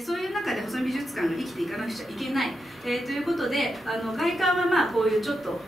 そういう中で細美術館が生きていかなくちゃいけない、えー、ということであの外観はまあこういうちょっと、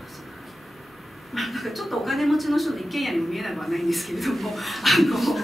なんかちょっとお金持ちの人の一軒家にも見えなくはないんですけれども あの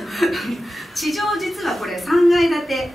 地上実はこれ3階建て、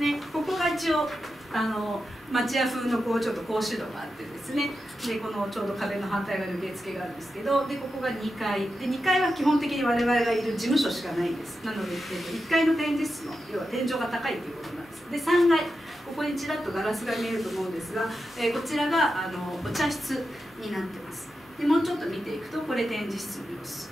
ね、ここが一応あの町屋風のこうちょっと格子戸があってですね。でこのちょうど壁の反対側に受付があるんですけど。でここが2階。で2階は基本的に我々がいる事務所しかないんです。なので、えっと、1階の展示室の要は天井が高いということなんです。で3階。ここにちらっとガラスが見えると思うんですが、えー、こちらがあのお茶室になってます。でもうちょっと見ていくとこれ展示室の様子。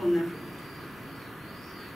こんなふうに。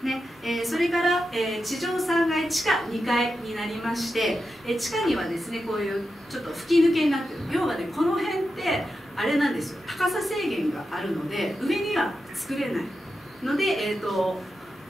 ねえー、それから、えー、地上3階地下2階になりまして、えー、地下にはですねこういうちょっと吹き抜けになってる。要はねこの辺ってあれなんですよ。高さ制限があるので上には作れない。ので、えーと、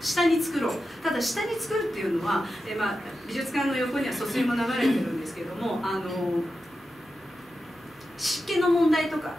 下に作ろう。ただ下に作るっていうのは、えーまあ、美術館の横には疎水も流れてるんですけどもあの湿気の問題とか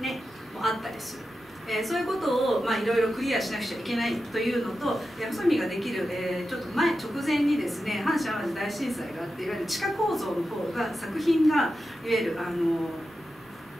ねもあったりする。えー、そういうことを、まあ、いろいろクリアしなくちゃいけないというのと細見ができる、えー、ちょっと前直前にですね阪神・淡路大震災があっていわゆる地下構造の方が作品がいわゆるあの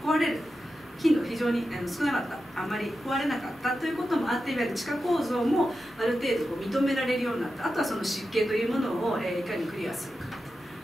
壊れる。頻度非常に少なかった。あんまり壊れなかったということもあっていわゆる地下構造もある程度こう認められるようになった。あとはその湿気というものを、えー、いかにクリアするか、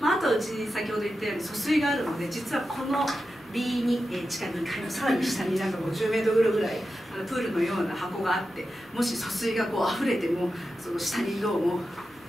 まあ、あとうちに先ほど言ったように疎水があるので実はこの B に、えー、地下2階のさらに下になんか50メートルぐらいあのプールのような箱があってもし疎水がこう溢れてもその下にどうも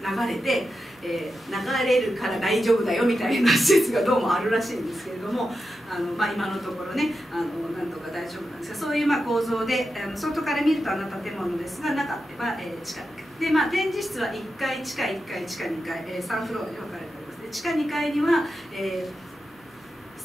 流れて、えー、流れるから大丈夫だよみたいな施設がどうもあるらしいんですけれどもあの、まあ、今のところねあのなんとか大丈夫なんですがそういうまあ構造であの外から見るとあの建物ですが中では、えー、地下で、まあ、展示室は1階地下1階地下2階、えー、3フロアで分かれております。で地下2階には、えー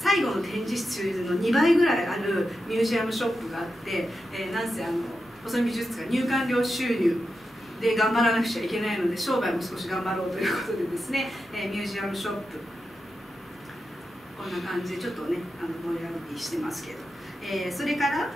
最後の展示室の2倍ぐらいあるミュージアムショップがあって、えー、なんせあの細見美術館入館料収入で頑張らなくちゃいけないので商売も少し頑張ろうということでですね、えー、ミュージアムショップこんな感じでちょっとねあの盛り上がりしてますけど、えー、それから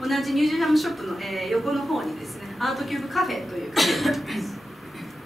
同じミュージアムショップの、えー、横の方にですねアートキューブカフェというカフェがあります。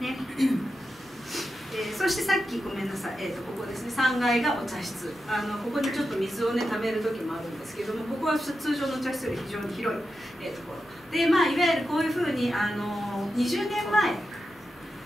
ねえー、そしてさっきごめんなさい、えーと、ここですね。3階がお茶室。あのここにちょっと水をね貯める時もあるんですけどもここは通常のお茶室より非常に広い、えー、ところ。でまあいわゆるこういうふうにあの20年前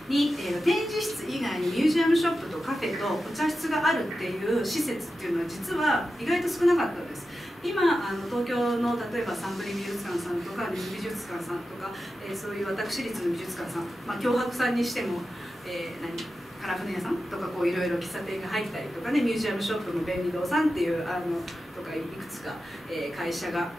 に、えー、展示室以外にミュージアムショップとカフェとお茶室があるっていう施設っていうのは実は意外と少なかったんです。今あの東京の例えばサンプリ美術館さんとか美術館さんとか、えー、そういう私立の美術館さん、まあ、脅迫さんにしても、えー、何？唐船屋さんとかこういろいろ喫茶店が入ったりとかねミュージアムショップも便利堂さんっていうあのとかいくつか、えー、会社が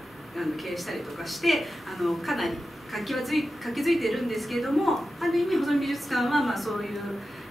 あの経営したりとかしてあのかなり活気はつい活気づいてるんですけれどもある意味保存美術館はまあそういう、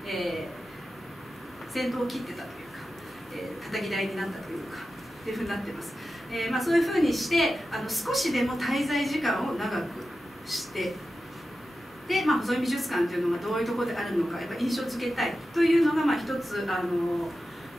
えー、先頭を切ってたというか、えー、叩き台になったというかっていうふうになってます、えーまあ、そういうふうにしてあの少しでも滞在時間を長くしてで、まあ、細井美術館っていうのがどういうところであるのかやっぱ印象付けたいというのがまあ一つあの、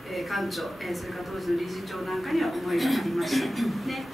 えー、館長、えー、それから当時の理事長なんかには思いがありました。ね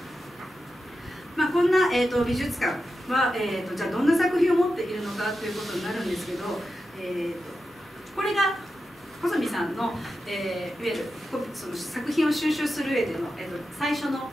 まあ、こんな、えーと、美術館は、えーと、じゃあどんな作品を持っているのかということになるんですけど、えーと、これが細見さんの、えー、いわゆるその作品を収集する上での、えー、と最初の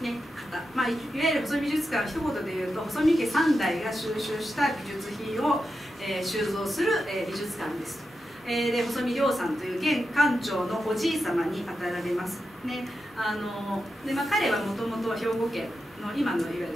ね、方、まあ、いわゆる細見美術館一言で言うと細見家3代が収集した美術品を、えー、収蔵する、えー、美術館ですと、えー、で細見亮さんという現館長のおじい様に当たられます。ねあので、まあ、彼はもともと兵庫県の今のいわゆる、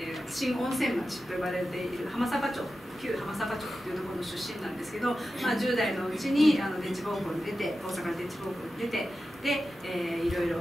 えー、新温泉町と呼ばれている浜坂町旧浜坂町っていうところの出身なんですけど、まあ、10代のうちにあの電池暴行に出て大阪の電池暴行に出てで、えー、いろいろ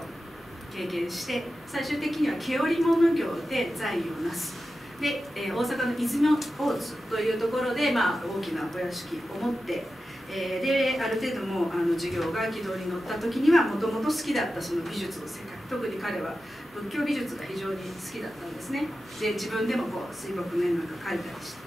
経験して最終的には毛織物業で財をなす。で、えー、大阪の泉大津というところで、まあ、大きなお屋敷を持って、えー、である程度もあの授業が軌道に乗った時にはもともと好きだったその美術の世界特に彼は仏教美術が非常に好きだったんですね。で自分でもこう水墨面なんか描いたりして、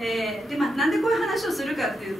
えー、でまあなんでこういう話をするかっていう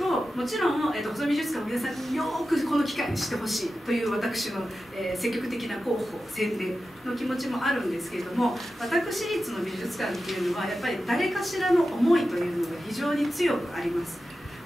ともちろん、えーと、細見美術館の皆さんによくこの機会に知ってほしいという私の、えー、積極的な広報宣伝の気持ちもあるんですけれども私立の美術館っていうのはやっぱり誰かしらの思いというのが非常に強くあります。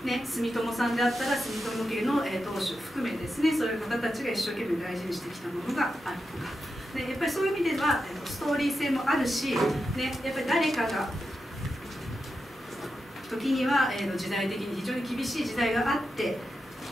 ね、住友さんであったら住友系の、えー、当主含めですねそういう方たちが一生懸命大事にしてきたものがあるとか、ね、やっぱりそういう意味では、ストーリー性もあるし、ね、やっぱり誰かが時には、えー、時代的に非常に厳しい時代があって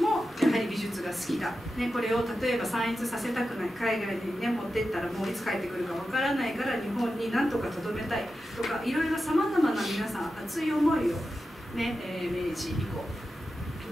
もやはり美術が好きだ、ね、これを例えば散逸させたくない。海外に、ね、持ってったらもういつ帰ってくるかわからないから日本になんとかとどめたい。とかいろいろさまざまな皆さん熱い思いをねえー、明治以降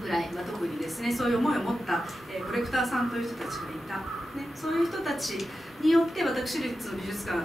ぐらいは特にですねそういう思いを持った、えー、コレクターさんという人たちがいた、ね、そういう人たちによって私立の美術館、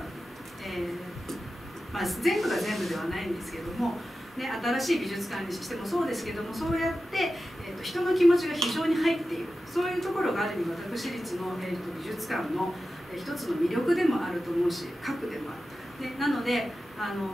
えー、まあ、全部が全部ではないんですけども、ね、新しい美術館にしてもそうですけどもそうやって、えーと、人の気持ちが非常に入っているそういうところがある意味私立の、えーと、美術館の、えー、一つの魅力でもあると思うし核でもある。ね、なのであの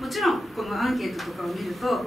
もちろんこのアンケートとかを見ると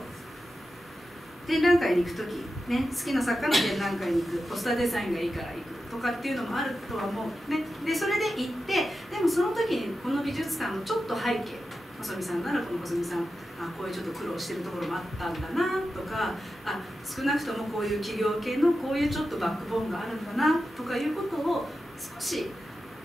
展覧会に行く時、ね、好きな作家の展覧会に行くポスターデザインがいいから行くとかっていうのもあるとは思う、ね、でそれで行ってでもその時にこの美術館のちょっと背景細見さんならこの細見さんあこういうちょっと苦労してるところもあったんだなとかあ少なくともこういう企業系のこういうちょっとバックボーンがあるんだなとかいうことを少し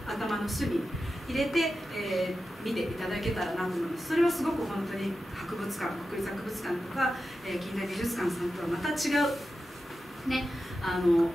頭の隅に入れて、えー、見ていただけたらなと思います。それはすごく本当に博物館国立博物館とか、えー、近代美術館さんとはまた違うねあの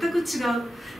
全く違う、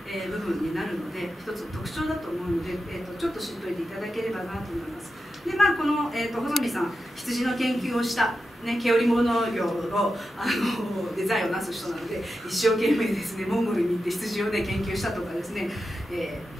えー、部分になるので一つ特徴だと思うので、えーと、ちょっと知っておいていただければなと思います。でまあこの、えーと、細見さん羊の研究をしたね、毛織物業のあのデザインをなす人なので一生懸命ですねモンゴルに行って羊をね研究したとかですね、えー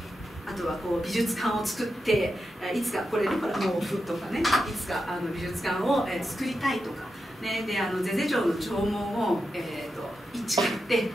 あとはこう美術館を作っていつかこれほら毛布とかねいつかあの美術館を、え作りたいとか、ね、であのゼゼ城の縄文を、えーと、一地買って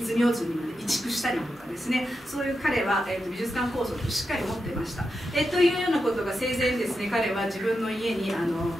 泉大津にまで移築したりとかですね。そういう彼は、えーと、美術館構想をしっかり持ってました、えー、というようなことが生前ですね彼は自分の家にあの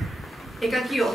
絵描きを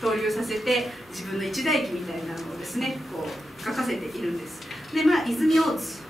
投入させて自分の一代記みたいなのをですねこう書かせているんです。でまあ泉大津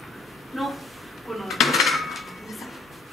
のこの、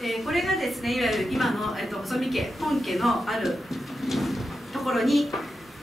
えー、これがですねいわゆる今の、えーと、細見家本家のあるところに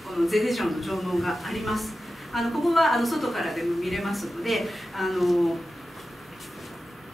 このゼゼ城の縄文があります。あのここはあの外からでも見れますのであの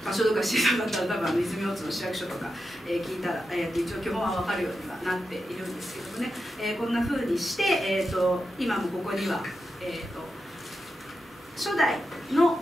場所とか知らなかったら多分あの泉大津の市役所とか、えー、聞いたら、えー、一応基本は分かるようにはなっているんですけどもね、えー、こんなふうにして、えーと、今もここには、えーと初代の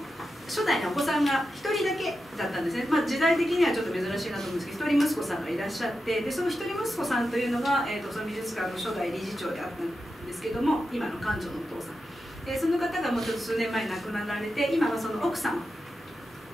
初代のお子さんが1人だけだったんですね、まあ、時代的にはちょっと珍しいなと思うんですけど1人息子さんがいらっしゃってでその1人息子さんというのが、えーと、その美術館の初代理事長であったんですけども今の館長のお父さん。でその方がもうちょっと数年前亡くなられて今はその奥様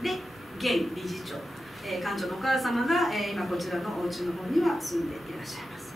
で現理事長、えー、館長のお母様が、えー、今こちらのお家の方には住んでいらっしゃいます。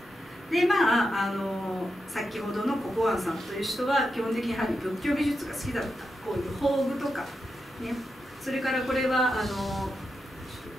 でまあ、あの、先ほどのココアンさんという人は基本的にやはり仏教美術が好きだったこういう宝具とかね、それからこれはあのちょっと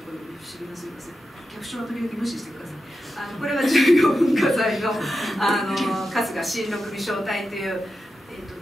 不思議なすみません。キャプションは時々無視してください。あのこれは重要文化財のあの春日新六美少隊という、えーと、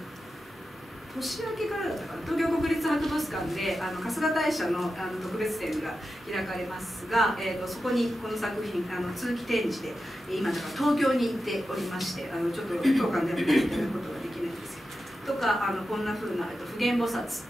年明けからだったかな東京国立博物館であの春日大社のあの特別展が開かれますが、えーと、そこにこの作品あの通期展示で今だから東京に行っておりましてあのちょっと当館でも見ていただくことができないんですけどとかあのこんなふうな、えっと、普賢菩薩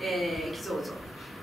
えー、寄贈像、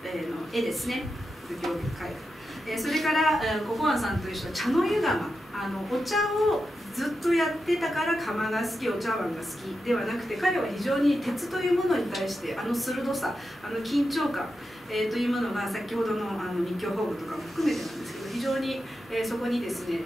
えー、の絵ですね仏教絵画、えー、それから、えー、ココアンさんという人茶の湯釜。あのお茶をずっとやってたから釜が好きお茶碗が好きではなくて彼は非常に鉄というものに対してあの鋭さあの緊張感、えー、というものが先ほどのあの密教法具とかも含めてなんですけど非常に、えー、そこにですね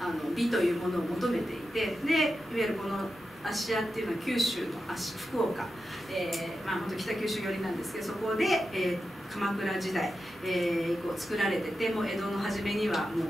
あの美というものを求めていてでいわゆるこの芦屋っていうのは九州の芦福岡、えー、まあ本当北九州寄りなんですけどそこで、えー、鎌倉時代、えー、以降作られててもう江戸の初めにはもう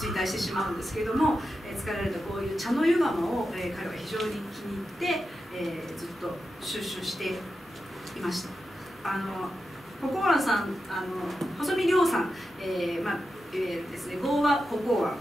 衰退してしまうんですけども、えー、使われたこういう茶の湯釜を、えー、彼は非常に気に入って、えー、ずっと収集していました。あのココアンさんあの細見亮さん、えーまあえー、ですね語はココアン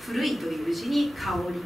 古いという字に香り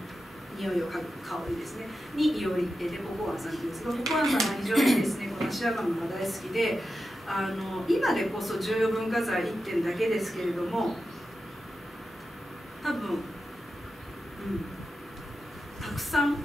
匂いを嗅ぐ香りですねにいおりでココアンさんですがココアンさんは非常にですね このシアガムが大好きであの今でこそ重要文化財1点だけですけれども多分、うん、たくさん、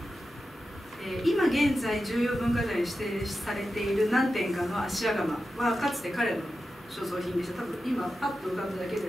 えー、今現在重要文化財に指定されている何点かの芦屋釜はかつて彼の所蔵品でした。多分今パッと浮かぶだけでも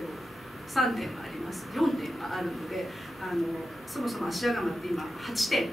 3点はあります。4点はあるのであのそもそも芦屋釜って今8点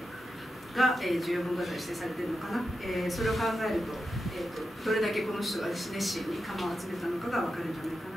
が、えー、重要文化財に指定されてるのかな、えー、それを考えると,、えーと、どれだけこの人が熱心に釜を集めたのかが分かるんじゃないかな。